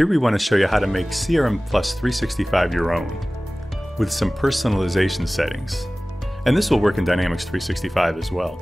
Here we want to show you how to make CRM Plus 365 your own with some personalization settings. And this will work in Dynamics 365 as well.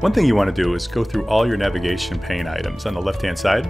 One thing you want to do is go through all your navigation pane items on the left-hand side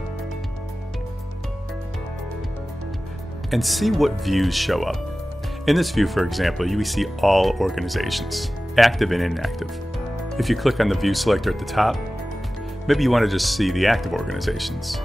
and see what views show up. In this view, for example, you see all organizations, active and inactive. If you click on the view selector at the top, maybe you want to just see the active organizations.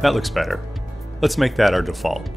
That looks better. Let's make that our default.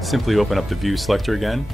Simply open up the view selector again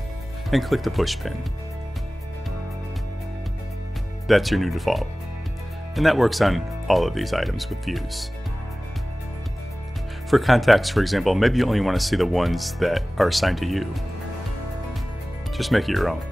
and click the push pin. That's your new default. And that works on all of these items with views. For contacts, for example, maybe you only want to see the ones that are assigned to you. Just make it your own.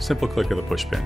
Simple click of the push pin.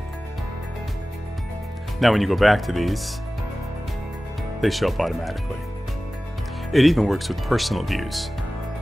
Now when you go back to these, they show up automatically. It even works with personal views.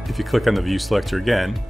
If you click on the view selector again,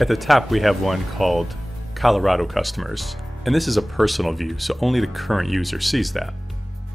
at the top we have one called Colorado Customers. And this is a personal view, so only the current user sees that.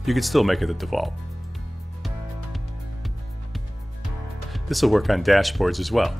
You could still make it the default. This will work on dashboards as well.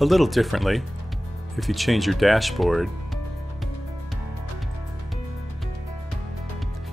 A little differently, if you change your dashboard,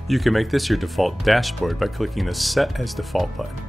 you can make this your default dashboard by clicking the Set as Default button.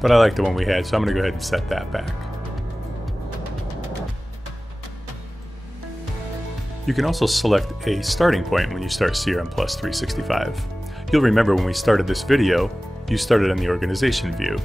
But I like the one we had, so I'm going to go ahead and set that back. You can also select a starting point when you start CRM Plus 365. You'll remember when we started this video, you started in the organization view.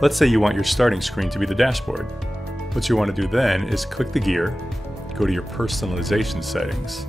Let's say you want your starting screen to be the dashboard. What you want to do then is click the gear, go to your personalization settings.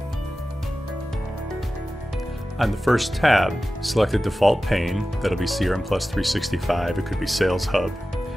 On the first tab, select a default pane, that'll be CRM Plus 365, it could be Sales Hub.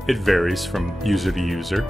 It varies from user to user.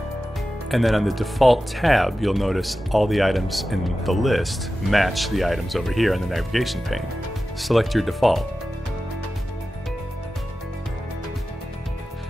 And then on the default tab, you'll notice all the items in the list match the items over here in the navigation pane. Select your default.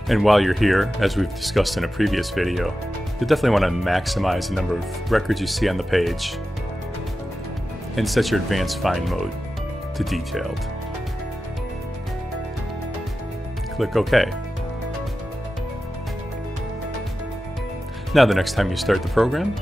And while you're here, as we've discussed in a previous video, you definitely want to maximize the number of records you see on the page and set your advanced find mode to detailed. Click OK. Now the next time you start the program,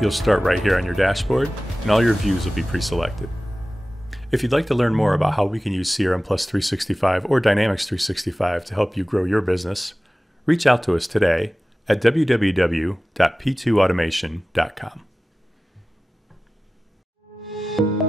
you'll start right here on your dashboard and all your views will be pre-selected. If you'd like to learn more about how we can use CRM Plus 365 or Dynamics 365 to help you grow your business, reach out to us today at www.p2automation.com.